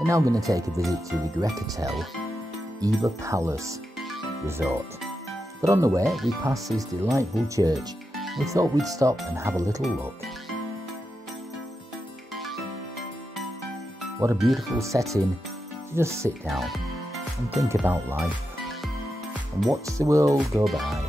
We're now going to take a visit to the Grecotel Eva Palace Resort. But on the way, we passed this delightful church. We thought we'd stop and have a little look. What a beautiful setting to just sit down and think about life and watch the world go by.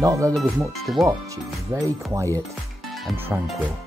Not that there was much to watch, it was very quiet and tranquil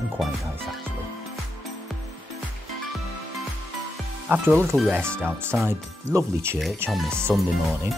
and quite nice After a little rest outside the lovely church on this Sunday morning,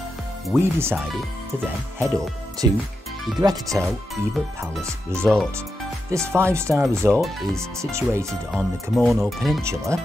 we decided to then head up to the Grecotel Eva Palace Resort. This five star resort is situated on the Komeno Peninsula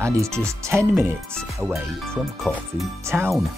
and is just 10 minutes away from Corfu town.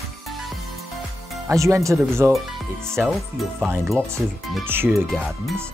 As you enter the resort itself, you'll find lots of mature gardens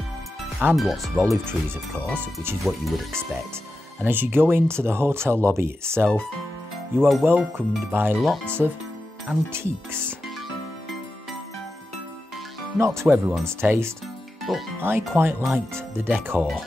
and lots of olive trees, of course, which is what you would expect and as you go into the hotel lobby itself, you are welcomed by lots of antiques. Not to everyone's taste, but I quite liked the decor.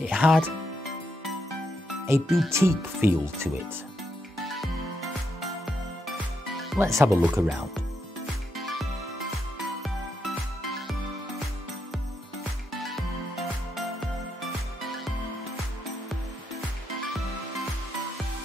It had a boutique feel to it. Let's have a look around.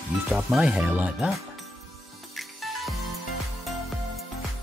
To have my hair like that.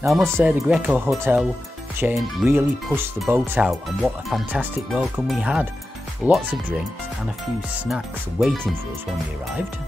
Now I must say the Grecotel chain really pushed the boat out and what a fantastic welcome we had. Lots of drinks and a few snacks waiting for us when we arrived.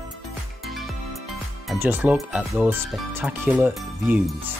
And just look at those spectacular views.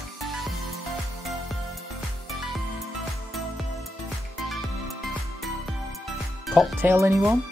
Cocktail anyone?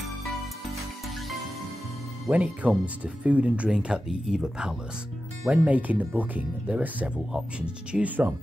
When it comes to food and drink at the Eva Palace, when making the booking, there are several options to choose from.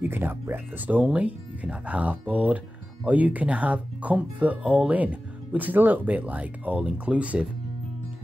You can have breakfast only, you can have half board, or you can have comfort all in, which is a little bit like all inclusive.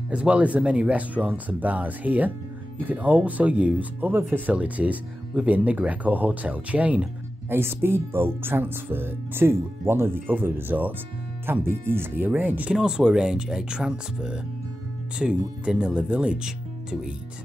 As well as the many restaurants and bars here, you can also use other facilities within the Grecotel chain. A speedboat transfer to one of the other resorts can be easily arranged. You can also arrange a transfer to Danilia village to eat.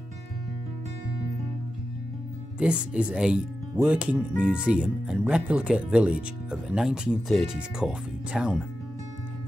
This is a working museum and replica village of a 1930s Corfu town.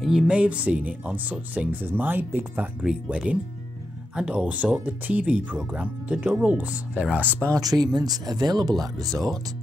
And you may have seen it on such things as My Big Fat Greek Wedding and also the TV programme The Durrells. There are spa treatments available at resort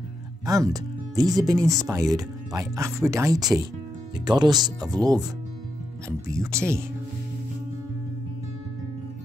and these have been inspired by Aphrodite, the goddess of love and beauty.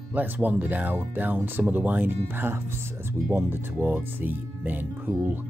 Let's wander now down some of the winding paths as we wander towards the main pool.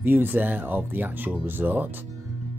Views there of the actual resort,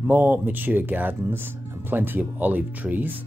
more mature gardens and plenty of olive trees.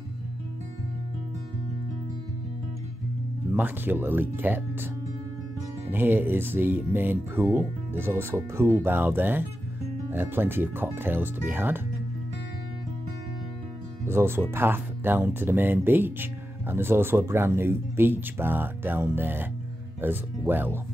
Immaculately kept. And here is the main pool. There's also a pool bar there, uh, plenty of cocktails to be had. There's also a path down to the main beach and there's also a brand new beach bar down there as well.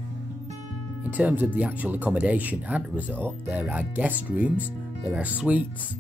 In terms of the actual accommodation at the resort, there are guest rooms, there are suites,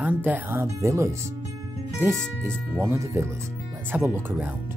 and there are villas. This is one of the villas. Let's have a look around.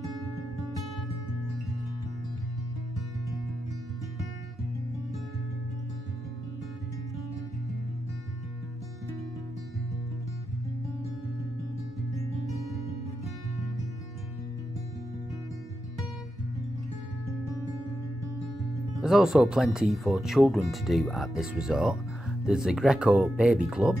There's also plenty for children to do at this resort. There's the Greco Baby Club,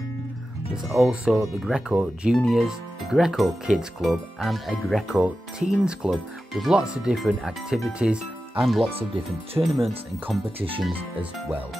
there's also the Greco Juniors, the Greco Kids Club, and a Greco Teens Club with lots of different activities and lots of different tournaments and competitions as well.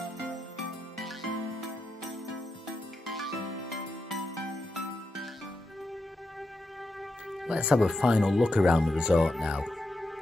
Let's have a final look around the resort now.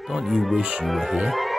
Don't you wish you were here?